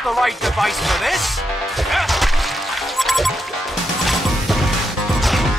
the right device for this.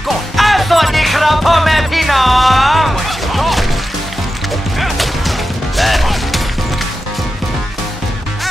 Go on. อ่าสวัสดีครับพ่อแม่พี่น้อง What you got?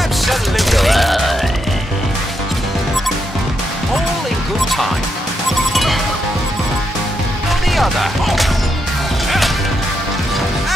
Absolutely. All in good time. Or the other.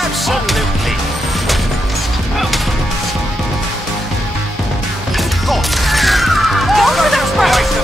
Absolutely.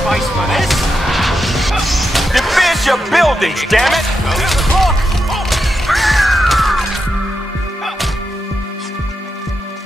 Device for this. Defend your buildings, damn it!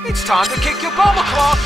It's time to kick your bomber clock.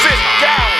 Sit down,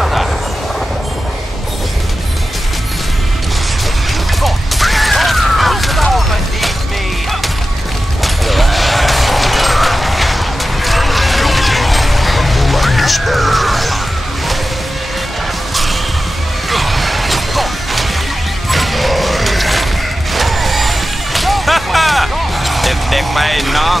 เด็กๆไม่น้อง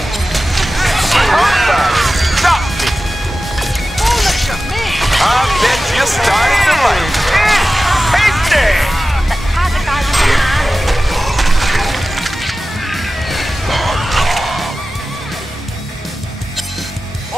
Stop me! foolish of me. I bet you started to like it. Tasty! แต่ข้าจะตายอยู่นาน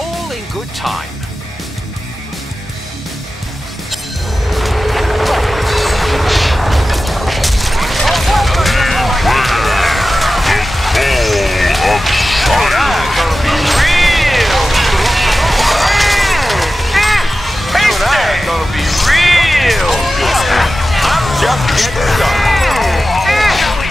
All in good time.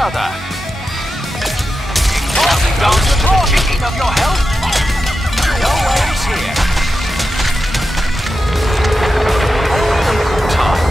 Other. Nothing to your health. No here. All in time.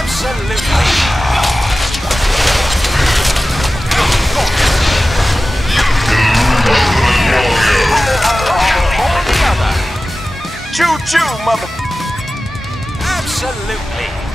Absolutely. Or the other. Choo choo, mother. Absolutely.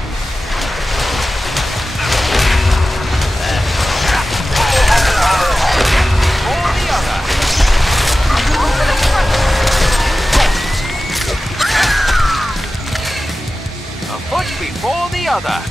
Other.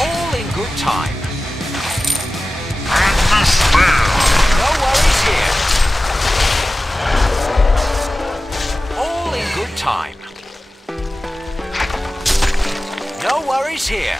All in good time. No worries here. All in good time. No worries here.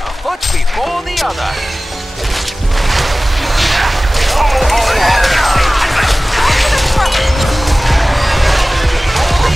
A foot before the other. The leader has destroyed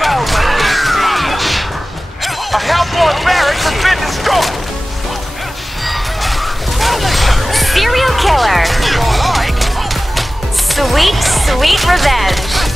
A has been destroyed! Serial killer! Sweet, sweet revenge!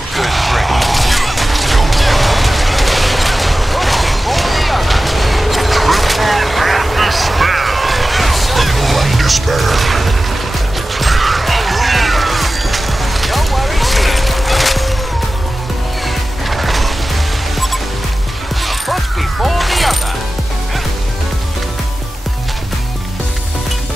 Welcome.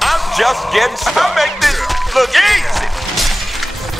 I'm just getting started. I make this look easy.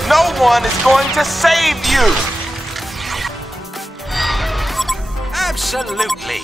No one is going to save you. Absolutely.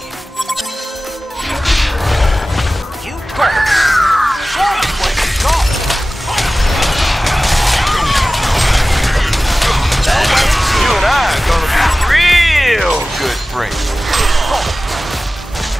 You.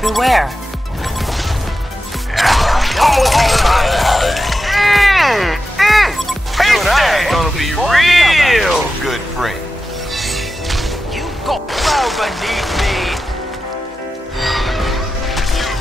Beware. You and I are gonna be real good friends. You go beneath me.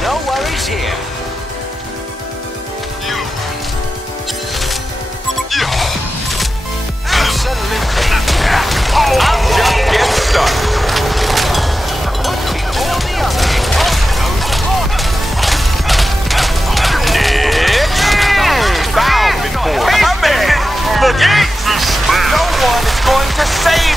No worries here.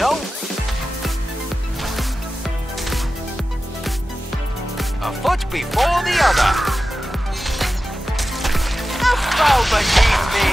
No! A foot before the other. A foul beneath me.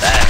There.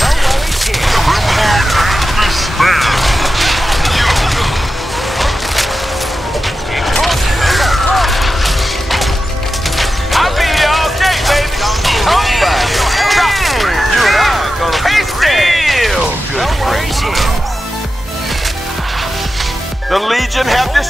No worries here.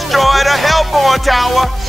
destroy the Hellborn Tower.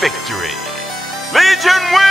victory. Legion wins!